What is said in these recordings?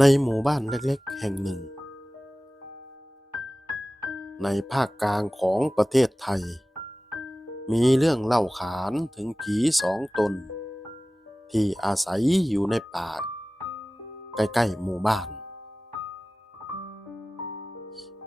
ในหมู่บ้านเล็กๆ แห่งหนึ่ง ในภาคกลางของประเทศไทย มีเรื่องเล่าขานถึงผีสองตน ที่อาศัยอยู่ในป่า ใกล้ๆหมู่บ้าน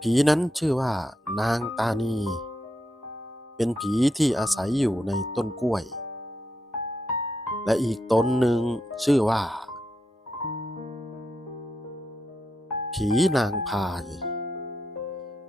ผีนั้นชื่อว่านางตานี เป็นผีที่อาศัยอยู่ในต้นกล้วย และอีกตนหนึ่งชื่อว่า ผีนางพาย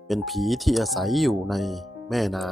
เป็นผีที่อาศัยอยู่ในแม่น้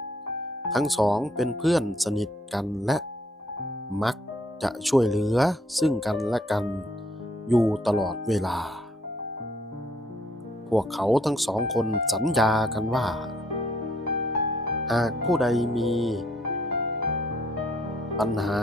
ำทั้งสองเป็นเพื่อนสนิทกันและมักจะช่วยเหลือซึ่งกันและกันอยู่ตลอดเวลา พวกเขาทั้งสองคนสัญญากันว่า หากผู้ใดมีปัญหา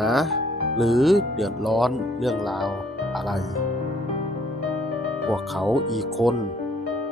หรือเดือดร้อนเรื่องราวอะไร พวกเขาอีกคน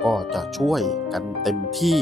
ก็จะช่วยกันเต็มที่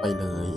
ไปเลย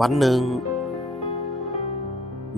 วันหนึ่ง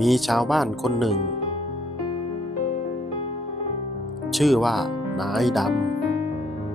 มีชาวบ้านคนหนึ่ง ชื่อว่านายด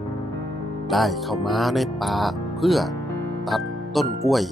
ำได้เข้ามาในป่าเพื่อตัดต้นกล้วย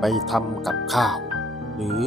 ไปทำกับข้าว หรือ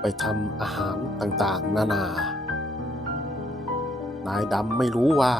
ไปทำอาหารต่างๆ นานา นายดำไม่รู้ว่า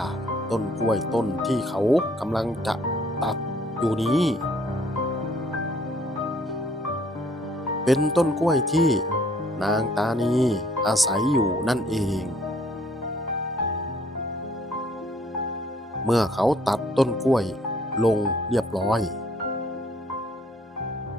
ต้นกล้วยต้นที่เขากำลังจะตัดอยู่นี้ เป็นต้นกล้วยที่นางตานีอาศัยอยู่นั่นเอง เมื่อเขาตัดต้นกล้วยลงเรียบร้อย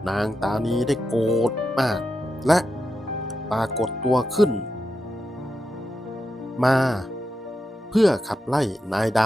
นางตานีได้โกรธมากและ ปรากฏตัวขึ้น มา เพื่อขับไล่นายด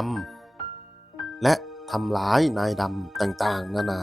ำและทำร้ายนายดำต่างๆ นานา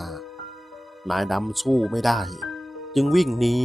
นายดำสู้ไม่ได้ จึงวิ่งหนี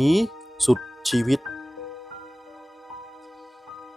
สุดชีวิต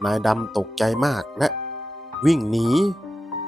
นายดำตกใจมากและวิ่งหนี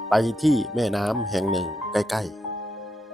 ไปที่แม่น้ำแห่งหนึ่งใกล้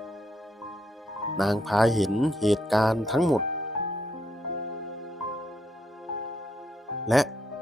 ๆ นางพายเห็นเหตุการณ์ทั้งหมด และ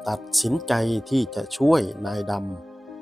ตัดสินใจที่จะช่วยนายด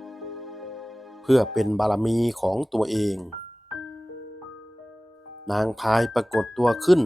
ำเพื่อเป็นบารมีของตัวเอง นางพายปรากฏตัวขึ้น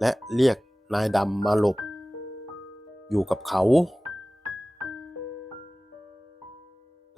และเรียกนายดำมาหลบ อยู่กับเขา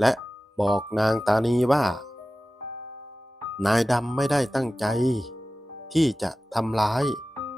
และบอกนางตานีว่า นายดำไม่ได้ตั้งใจ ที่จะทำร้าย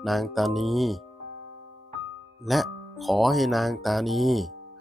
นางตานี และ ขอให้นางตานี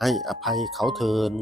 ให้อภัยเขาเถิน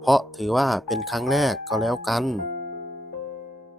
เพราะถือว่าเป็นครั้งแรกก็แล้วกัน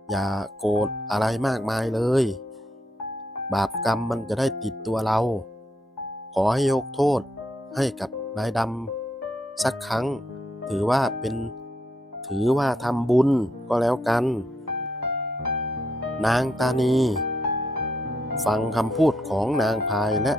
อย่าโกรธอะไรมากมายเลย บาปกรรมมันจะได้ติดตัวเรา ขอให้ยกโทษให้กับนายดำสักครั้ง ถือว่าเป็นถือว่าทำบุญก็แล้วกัน นางตานี ฟังคำพูดของนางพายและ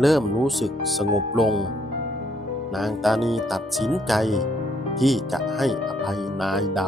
เริ่มรู้สึกสงบลง นางตานีตัดสินใจที่จะให้อภัยนายด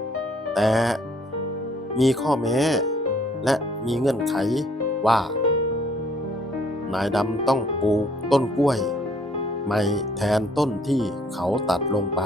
ำ แต่มีข้อแม้และมีเงื่อนไขว่า นายดำต้องปลูกต้นกล้วยใหม่แทนต้นที่เขาตัดลงไป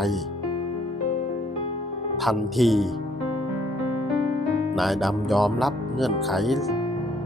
ทันที นายดำยอมรับเงื่อนไข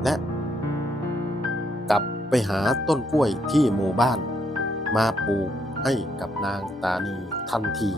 และ กลับไปหาต้นกล้วยที่หมู่บ้าน มาปลูกให้กับนางตานีทันที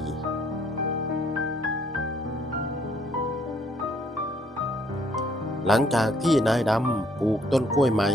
หลังจากที่นายดำปลูกต้นกล้วยใหม่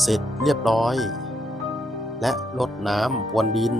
เสร็จเรียบร้อย และรดน้ำพรวนดิน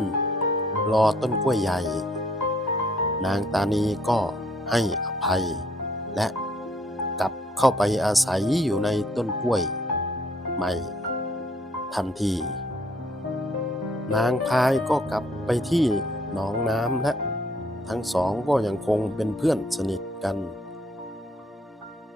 รอต้นกล้วยใหญ่ นางตานีก็ให้อภัย และกลับเข้าไปอาศัยอยู่ในต้นกล้วยใหม่ทันที นางพายก็กลับไปที่หนองน้ำและทั้งสองก็ยังคงเป็นเพื่อนสนิทกัน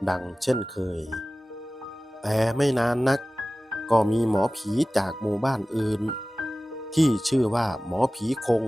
ดังเช่นเคย แต่ไม่นานนักก็มีหมอผีจากหมู่บ้านอื่น ที่ชื่อว่าหมอผีคง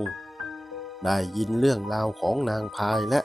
ได้ยินเรื่องราวของนางพายและ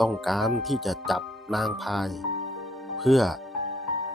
ต้องการที่จะจับนางพาย เพื่อ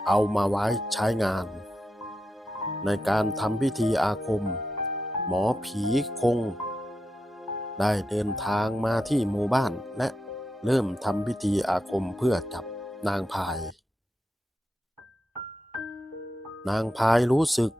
เอามาไว้ใช้งาน ในการทำพิธีอาคม หมอผีคง ได้เดินทางมาที่หมู่บ้านและเริ่มทำพิธีอาคมเพื่อจับนางพาย นางพายรู้สึก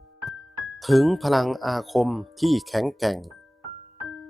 ถึงพลังอาคมที่แข็งแกร่ง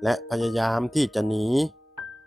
และพยายามที่จะหนี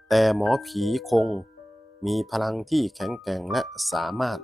แต่หมอผีคงมีพลังที่แข็งแกร่งและสามารถ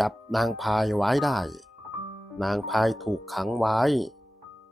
จับนางพายไว้ได้ นางพายถูกขังไว้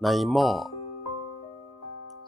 ในหม้อ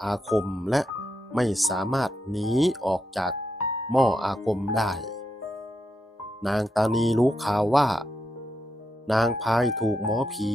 อาคมและไม่สามารถหนีออกจากหม้ออาคมได้ นางตานีรู้ข่าวว่า นางพายถูกหมอผี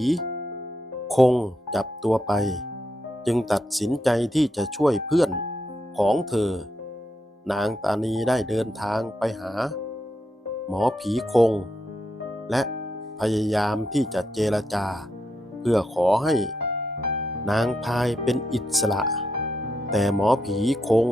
คงจับตัวไป จึงตัดสินใจที่จะช่วยเพื่อนของเธอ นางตานีได้เดินทางไปหา หมอผีคง และพยายามที่จะเจรจา เพื่อขอให้นางพายเป็นอิสระ แต่หมอผีคง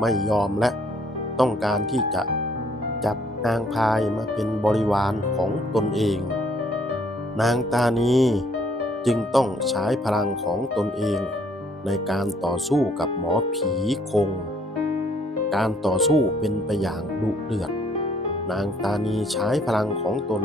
ไม่ยอมและต้องการที่จะจับนางพายมาเป็นบริวารของตนเอง นางตานีจึงต้องใช้พลังของตนเองในการต่อสู้กับหมอผีคง การต่อสู้เป็นไปอย่างดุเดือด นางตานีใช้พลังของตน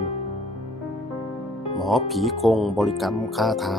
หมอผีคงบริกรรมคาถา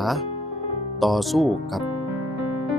ต่อสู้กับ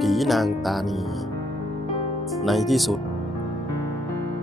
ผีนางตานี ในที่สุด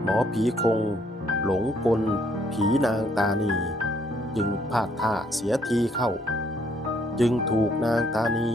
หมอผีคงหลงกลผีนางตานี จึงพลาดท่าเสียทีเข้า จึงถูกนางตานี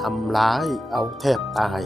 ทำร้ายเอาแทบตาย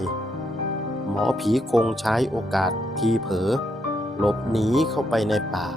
หมอผีคงใช้โอกาสทีเผลอหลบหนีเข้าไปในป่า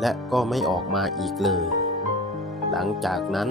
และก็ไม่ออกมาอีกเลย หลังจากนั้น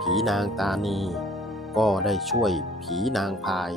ผีนางตานีก็ได้ช่วยผีนางพาย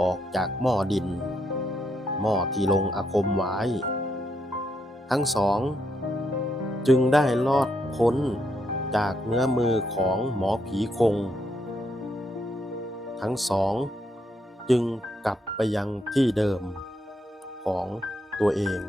ออกจากหม้อดิน หม้อที่ลงอาคมไว้ ทั้งสอง จึงได้รอดพ้นจากเนื้อมือของหมอผีคง ทั้งสอง จึง กลับไปยังที่เดิมของตัวเอง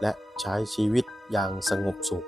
และใช้ชีวิตอย่างสงบสุข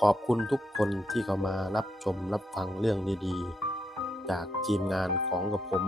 ขอบคุณทุกคนที่เข้ามารับชมรับฟังเรื่องดีๆ จากทีมงานของกับผม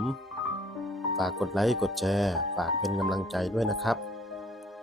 ฝากกดไลค์กดแชร์ ฝากเป็นกำลังใจด้วยนะครับ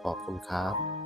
ขอบคุณครับ